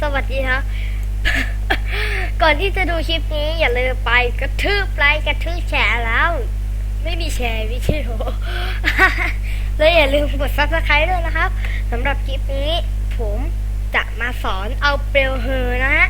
สวัสดีครับ ก่อนที่จะดูคลิปนี้อย่าลืมไปกระทืบไลค์กระทืบแชร์แล้ว ไม่มีแชร์ไม่ใช่หรอแล้วอย่าลืมกด subscribe ด้วยนะครับสำหรับคลิปนี้ผมจะมาสอนเอาเปลวเฮอนะฮะ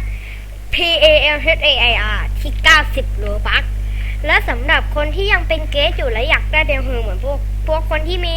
P A L H A I R ที่ 90โลบักและสำหรับคนที่ยังเป็นเกสอยู่และอยากได้เดลเฮอเหมือนพวกพวกคนที่มี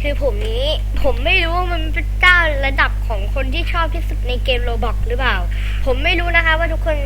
คือผมนี้ผมไม่รู้ว่ามันเป็นเจ้าระดับของคนที่ชอบที่สุดในเกมโรบอกหรือเปล่า ผมไม่รู้นะคะ ว่าทุกคน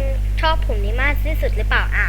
ชอบผมนี้มากที่สุดหรือเปล่าอะ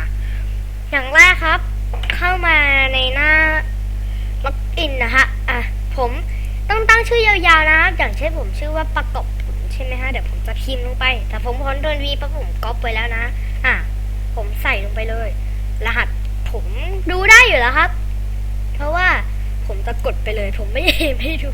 อย่างแรกครับ เข้ามาในหน้าล็อกอินนะคะอะผมต้องตั้งชื่อยาวๆนะอย่างเช่นผมชื่อว่าประกบผลใช่ไหมฮะเดี๋ยวผมจะพิมพ์ลงไป แต่ผมคอนโทรลวีเพราะผมก๊อปไว้แล้วนะ อะผมใส่ลงไปเลย รหัสผมดูได้อยู่แล้วครับ ผมจะกดไปเลย ผมไม่ไม่ดู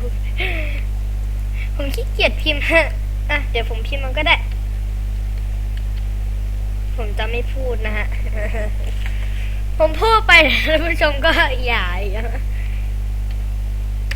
ผมขี้เกียจพิมพ์ฮะอะเดี๋ยวผมพิมพ์มันก็ได้ ผมจะไม่พูดนะฮะ ผมพูดไปท่านผู้ชมก็อย่า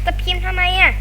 จะพิมพ์ทำไมอะ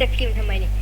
จะพิมพ์ทำไมเนี่ย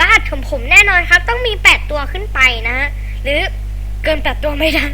รหัส ของผมแน่นอนครับ ต้องมีแปดตัวขึ้นไปนะฮะหรือเกินแปดตัวไม่ได้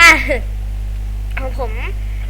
อะของผม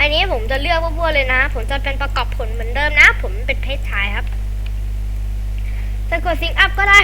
อันนี้ผมจะเลือกวัวๆเลยนะ ผมจะเป็นประกอบผลเหมือนเดิมนะ ผมเป็นเพศชายครับจะกดซิงอัพก็ได้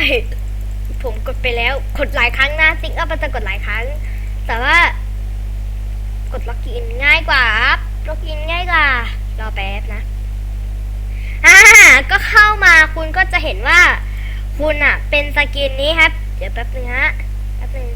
ผมกดไปแล้ว กดหลายครั้งนะซิงอัพมันจะกดหลายครั้ง แต่ว่ากดล็อกอินง่ายกว่าครับล็อกอินง่ายกว่ารอแป๊บนะอ่าก็เข้ามาคุณก็จะเห็นว่า คุณอะเป็นสกินนี้ครับ เดี๋ยวแป๊บนึงฮะแป๊บนึง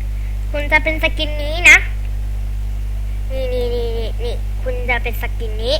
คุณจะเป็นสกินนี้นะ นี่นี่นี่นี่นี่คุณจะเป็นสกินนี้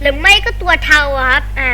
หรือไม่ก็ตัวเทาครับ อ่า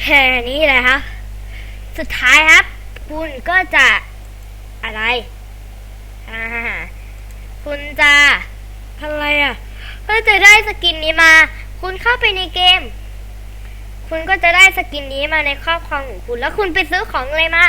แค่นี้แหละครับ สุดท้ายครับ คุณก็จะอะไรอ่าคุณจะอะไรอะก็จะได้สกินนี้มา คุณเข้าไปในเกม คุณก็จะได้สกินนี้มาในครอบครองของคุณ แล้วคุณไปซื้อของอะไรมา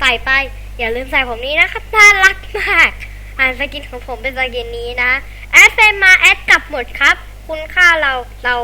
ใส่ไป อย่าลืมใส่ผมนี้นะครับน่ารักมาก อ่านสกินของผมเป็นสกินนี้นะแอดเฟรมมาแอดกลับหมดครับ คุณค่าเราเรา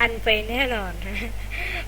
อันเฟนแน่นอน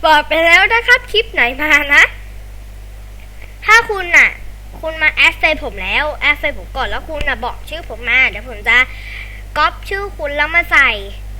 บอกไปแล้วนะครับคลิปไหนมานะ ถ้าคุณน่ะ คุณมาแอดเฟรมผมแล้วแอดเฟรมผมก่อนแล้วคุณน่ะบอกชื่อผมมาเดี๋ยวผมจะก๊อปชื่อคุณแล้วมาใส่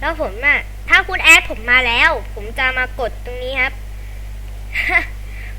แล้วผมอะ ถ้าคุณแอดผมมาแล้ว ผมจะมากดตรงนี้ครับ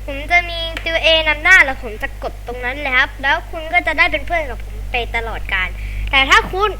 ผมจะมีตัวเอนำหน้าแล้วผมจะกดตรงนั้นเลยครับ แล้วคุณก็จะได้เป็นเพื่อนกับผมไปตลอดการ แต่ถ้าคุณ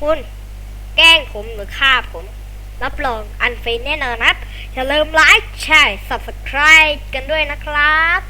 คุณ แกล้งผมหรือฆ่าผม รับรองอันเฟนแน่นอนครับ อย่าลืมไลค์แชร์ subscribe กันด้วยนะครับ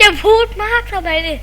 จะพูดมากทำไมดิ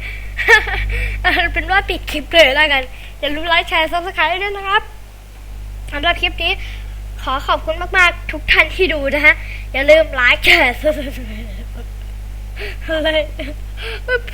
เอาเป็นว่าปิดคลิปเลยแล้วกัน อย่าลืมไลค์แชร์ subscribe ด้วยนะครับ สำหรับคลิปนี้ ขอขอบคุณมากๆ ทุกท่านที่ดูนะฮะ อย่าลืมไลค์แชร์อะไร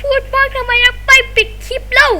พูดมากทำไมไปปิดคลิปเล่า